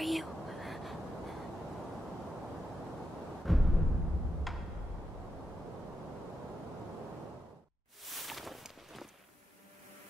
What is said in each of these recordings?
for you.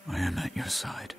I am at your side.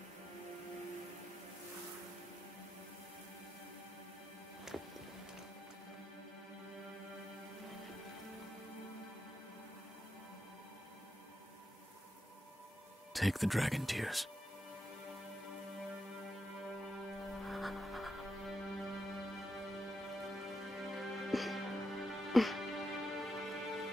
Take the dragon tears.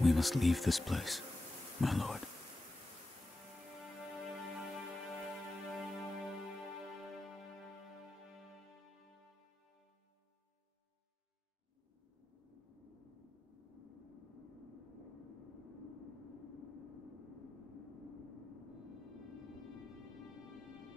We must leave this place, my lord.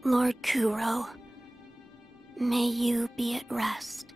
Lord Kuro, may you be at rest.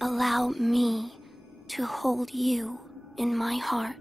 Allow me to hold you in my heart.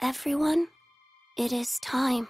Everyone, it is time.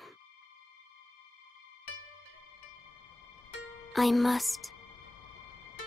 I must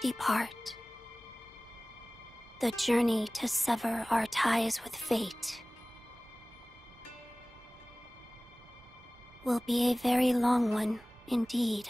depart. The journey to sever our ties with fate will be a very long one indeed.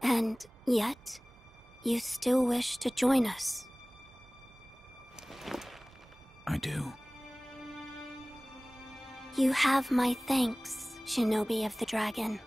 And yet, you still wish to join us. I do. You have my thanks, Shinobi of the Dragon.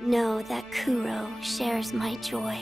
Know that Kuro shares my joy.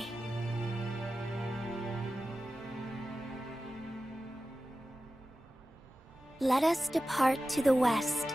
Let us depart to the west,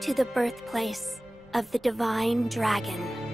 to the birthplace of the Divine Dragon.